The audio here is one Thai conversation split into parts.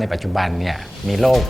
ในปัจจุบันเนี่ยมีโรค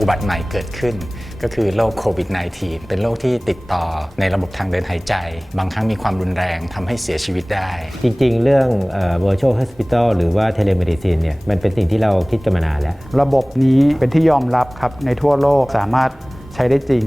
อุบัติใหม่เกิดขึ้น ก็คือโรคโควิด -19 เป็นโรคที่ติดต่อในระบบทางเดินหายใจ บางครั้งมีความรุนแรงทำให้เสียชีวิตได้ จริง ๆ เรื่องเอ่อ virtual hospital หรือว่า telemedicine เนี่ยมันเป็นสิ่งที่เราคิดกันมานานแล้ว ระบบนี้เป็นที่ยอมรับครับในทั่วโลกสามารถใช้ได้จริง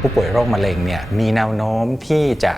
ผู้ป่วยโรคมะเร็งเนี่ยมีแนวโน้มที่จะ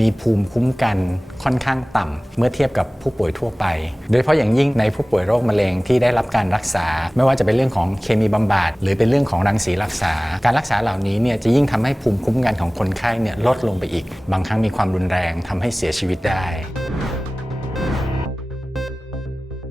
มีภูมิคุ้มกัน ค่อนข้างต่ำเมื่อเทียบกับผู้ป่วยทั่วไป โดยเฉพาะอย่างยิ่งในผู้ป่วยโรคมะเร็งที่ได้รับการรักษา ไม่ว่าจะเป็นเรื่องของเคมีบำบัดหรือเป็นเรื่องของรังสีรักษา การรักษาเหล่านี้เนี่ยจะยิ่งทำให้ภูมิคุ้มกันของคนไข้เนี่ยลดลงไปอีก บางครั้งมีความรุนแรงทำให้เสียชีวิตได้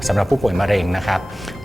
สำหรับผู้ป่วยมะเร็งนะครับ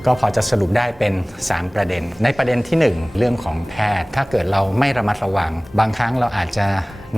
ก็พอจะสรุปได้เป็น 3 ประเด็น ในประเด็นที่ 1 เรื่องของแพทย์ ถ้าเกิดเราไม่ระมัดระวัง บางครั้งเราอาจจะ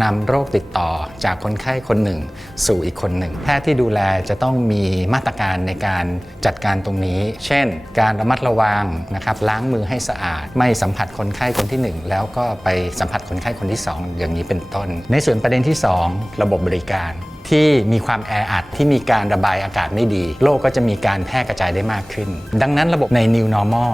นำโรคติดต่อจากคนไข้คนหนึ่ง สู่อีกคนหนึ่ง แพทย์ที่ดูแลจะต้องมีมาตรการในการจัดการตรงนี้ เช่น การระมัดระวังนะครับล้างมือให้สะอาด ไม่สัมผัสคนไข้คนที่ 1 แล้วก็ไปสัมผัสคนไข้คนที่ 2 อย่างนี้เป็นต้น ในส่วนประเด็นที่ 2 ระบบบริการที่มีความแออัดที่มีการระบายอากาศไม่ดีโรคก็จะมีการแพร่กระจายได้มากขึ้น ดังนั้นระบบใน New Normal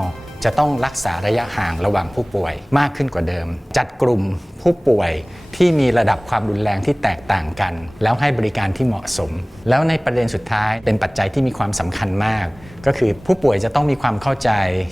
จะต้องรักษาระยะห่างระหว่างผู้ป่วยมากขึ้นกว่าเดิม จัดกลุ่มผู้ป่วยที่มีระดับความรุนแรงที่แตกต่างกัน แล้วให้บริการที่เหมาะสม แล้วในประเด็นสุดท้ายเป็นปัจจัยที่มีความสำคัญมาก ก็คือผู้ป่วยจะต้องมีความเข้าใจ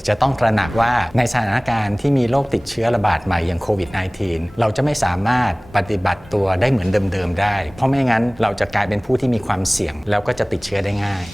จะต้องตระหนักว่าในสถานการณ์ที่มีโรคติดเชื้อระบาดใหม่อย่างโควิด -19 เราจะไม่สามารถปฏิบัติตัวได้เหมือนเดิมๆได้ เพราะไม่งั้นเราจะกลายเป็นผู้ที่มีความเสี่ยง แล้วก็จะติดเชื้อได้ง่าย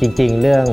จริงๆ เรื่อง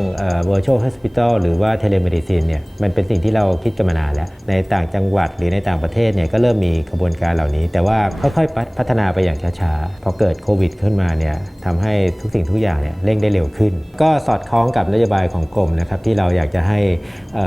virtual hospital หรือว่า telemedicine เนี่ยมันเป็นสิ่งที่เราคิดกันมานานแล้ว ในต่างจังหวัดหรือในต่างประเทศเนี่ยก็เริ่มมีกระบวนการเหล่านี้ แต่ว่าค่อยๆ พัฒนาไปอย่างช้าๆ พอเกิดโควิดขึ้นมาเนี่ยทำให้ทุกสิ่งทุกอย่างเนี่ยเร่งได้เร็วขึ้น ก็สอดคล้องกับนโยบายของกรมนะครับที่เราอยากจะให้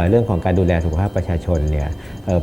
เรื่องของการดูแลสุขภาพประชาชนเนี่ย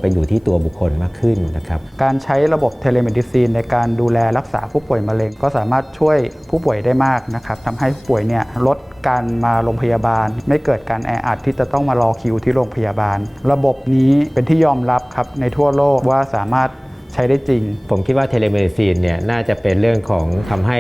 ไปอยู่ที่ตัวบุคคลมากขึ้นนะครับการใช้ระบบเทเลเมดิซีนในการดูแลรักษาผู้ป่วยมะเร็ง ก็สามารถช่วยผู้ป่วยได้มากนะครับทำให้ผู้ป่วยเนี่ยลด การมาโรงพยาบาล ไม่เกิดการแออัดที่จะต้องมารอคิวที่โรงพยาบาล ระบบนี้เป็นที่ยอมรับครับในทั่วโลกว่าสามารถใช้ได้จริง ผมคิดว่าเทเลเมดิซีนเนี่ยน่าจะเป็นเรื่องของทำให้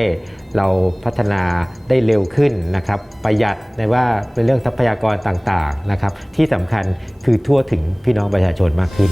เราพัฒนาได้เร็วขึ้นนะครับ ประหยัดในว่าเป็นเรื่องทรัพยากรต่างๆนะครับ ที่สำคัญคือทั่วถึงพี่น้องประชาชนมากขึ้น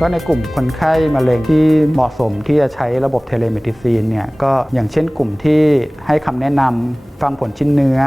ก็ในกลุ่มคนไข้มะเร็งที่เหมาะสมที่จะใช้ระบบเทเลเมดิซีนเนี่ยก็อย่างเช่นกลุ่มที่ให้คำแนะนำฟังผลชิ้นเนื้อ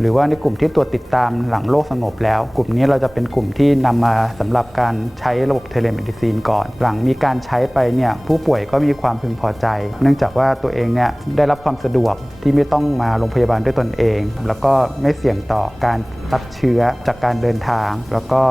หรือว่าในกลุ่มที่ตรวจติดตามหลังโรคสงบแล้ว กลุ่มนี้เราจะเป็นกลุ่มที่นำมาสำหรับการใช้ระบบเทเลเมดิซีนก่อน หลังมีการใช้ไปเนี่ยผู้ป่วยก็มีความพึงพอใจ เนื่องจากว่าตัวเองเนี่ยได้รับความสะดวกที่ไม่ต้องมาโรงพยาบาลด้วยตนเอง แล้วก็ไม่เสี่ยงต่อการรับเชื้อจากการเดินทาง แล้วก็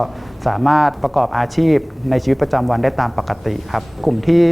สามารถประกอบอาชีพในชีวิตประจำวันได้ตามปกติครับกลุ่มที่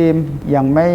ยังไม่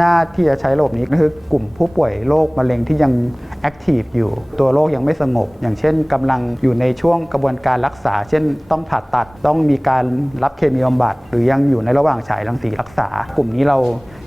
น่าที่จะใช้ระบบนี้ก็คือกลุ่มผู้ป่วยโรคมะเร็งที่ยังแอคทีฟอยู่ตัวโรคยังไม่สงบ อย่างเช่นกำลังอยู่ในช่วงกระบวนการรักษา เช่น ต้องผ่าตัดต้องมีการรับเคมีบำบัด หรือยังอยู่ในระหว่างฉายรังสีรักษา กลุ่มนี้เรา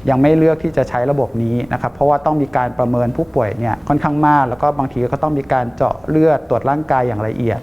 ยังไม่เลือกที่จะใช้ระบบนี้นะครับเพราะว่าต้องมีการประเมินผู้ป่วยเนี่ยค่อนข้างมาก แล้วก็บางทีก็ต้องมีการเจาะเลือดตรวจร่างกายอย่างละเอียด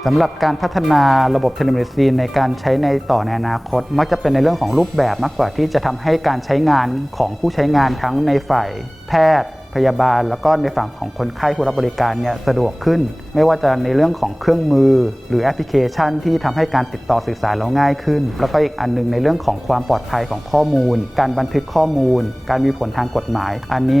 สำหรับการพัฒนาระบบเทเลเมดิซีนในการใช้ในต่อในอนาคต มักจะเป็นในเรื่องของรูปแบบมากกว่าที่จะทำให้การใช้งานของผู้ใช้งานทั้งในฝ่ายแพทย์ พยาบาล แล้วก็ในฝั่งของคนไข้ผู้รับบริการเนี่ยสะดวกขึ้น ไม่ว่าจะในเรื่องของเครื่องมือ หรือแอปพลิเคชันที่ทำให้การติดต่อสื่อสารเราง่ายขึ้น แล้วก็อีกอันหนึงในเรื่องของความปลอดภัยของข้อมูล การบันทึกข้อมูล การมีผลทางกฎหมาย อันนี้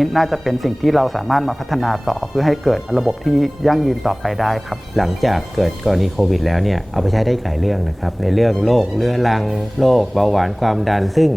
น่าจะเป็นสิ่งที่เราสามารถมาพัฒนาต่อเพื่อให้เกิดระบบที่ยั่งยืนต่อไปได้ครับ หลังจากเกิดกรณีโควิดแล้วเนี่ยเอาไปใช้ได้หลายเรื่องนะครับในเรื่องโรคเรื้อรังโรคเบาหวานความดันซึ่ง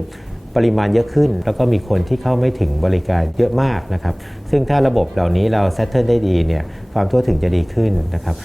ปริมาณเยอะขึ้น แล้วก็มีคนที่เข้าไม่ถึงบริการเยอะมากนะครับ ซึ่งถ้าระบบเหล่านี้เราเซตเทิลได้ดีเนี่ยความทั่วถึงจะดีขึ้นนะครับ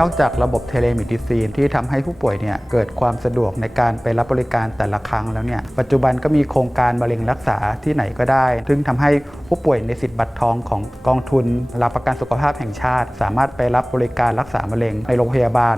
นอกจากระบบเทเลมิดิซีนที่ทำให้ผู้ป่วยเนี่ยเกิดความสะดวกในการไปรับบริการแต่ละครั้งแล้วเนี่ยปัจจุบันก็มีโครงการมะเร็งรักษาที่ไหนก็ได้ ซึ่งทำให้ผู้ป่วยในสิทธิ์บัตรทองของกองทุนหลักประกันสุขภาพแห่งชาติ สามารถไปรับบริการรักษามะเร็งในโรงพยาบาล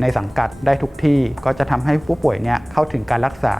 ในสังกัดได้ทุกที่ก็จะทำให้ผู้ป่วยเนี่ยเข้าถึงการรักษา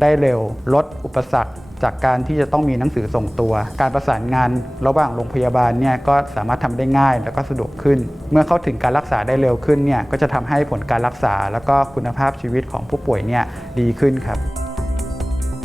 ได้เร็ว ลดอุปสรรคจากการที่จะต้องมีหนังสือส่งตัว การประสานงานระหว่างโรงพยาบาลเนี่ยก็สามารถทำได้ง่ายแล้วก็สะดวกขึ้น เมื่อเข้าถึงการรักษาได้เร็วขึ้นเนี่ยก็จะทำให้ผลการรักษา แล้วก็คุณภาพชีวิตของผู้ป่วยเนี่ยดีขึ้นครับ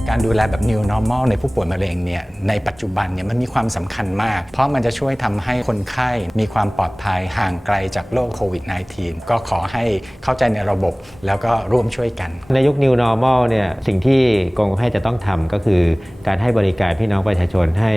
การดูแลแบบ new normal ในผู้ป่วยมะเร็งเนี่ยในปัจจุบันเนี่ยมันมีความสำคัญมาก เพราะมันจะช่วยทำให้คนไข้มีความปลอดภัยห่างไกลจากโรคโควิด -19 ก็ขอให้เข้าใจในระบบแล้วก็ร่วมช่วยกัน ในยุค New Normal เนี่ยสิ่งที่กรมการแพทย์จะต้องทำก็คือการให้บริการพี่น้องประชาชนให้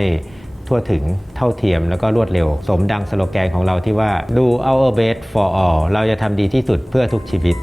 ทั่วถึงเท่าเทียมแล้วก็รวดเร็ว สมดังสโลแกนของเราที่ว่า do our best for all เราจะทำดีที่สุดเพื่อทุกชีวิต